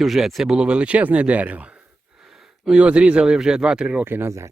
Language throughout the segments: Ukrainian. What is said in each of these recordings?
сюжет. Це було величезне дерево. Ну, його зрізали вже 2-3 роки назад.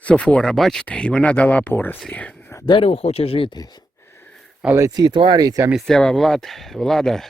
Софора, бачите, і вона дала порослі. Дерево хоче жити. Але ці тварі, ця місцева влад, влада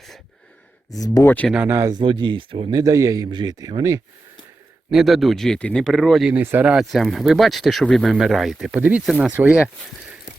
збочена на злодійство, не дає їм жити. Вони не дадуть жити ні природі, ні сарацям. Ви бачите, що ви вимираєте. Подивіться на своє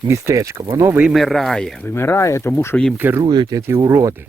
містечко. Воно вимирає. Вимирає, тому що їм керують ці уроди,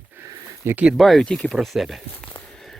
які дбають тільки про себе.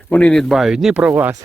Вони не дбають ні про вас,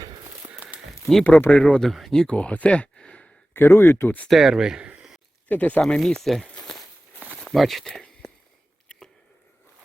ні про природу, нікого. Це керують тут стерви. Це те саме місце. Бачите?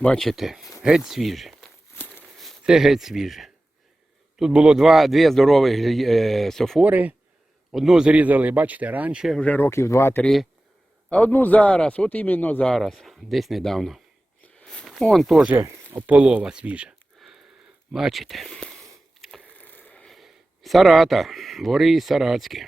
Бачите, геть свіже. Це геть свіже. Тут було два, дві здорові е, софори. Одну зрізали, бачите, раніше, вже років два-три. А одну зараз, от іменно зараз, десь недавно. Вон теж полова свіжа. Бачите? Сарата, вори саратські.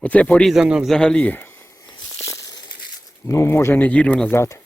Оце порізано взагалі. Ну, може, неділю назад.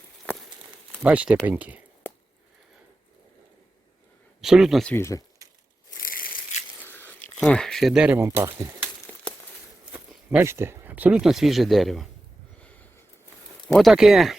Бачите, пеньки? Абсолютно свіже. А, ще деревом пахне. Бачите? Абсолютно свіже дерево. Отаке.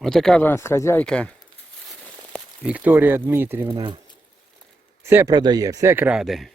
Отака у нас хазяйка Вікторія Дмитрівна. Все продає, все краде.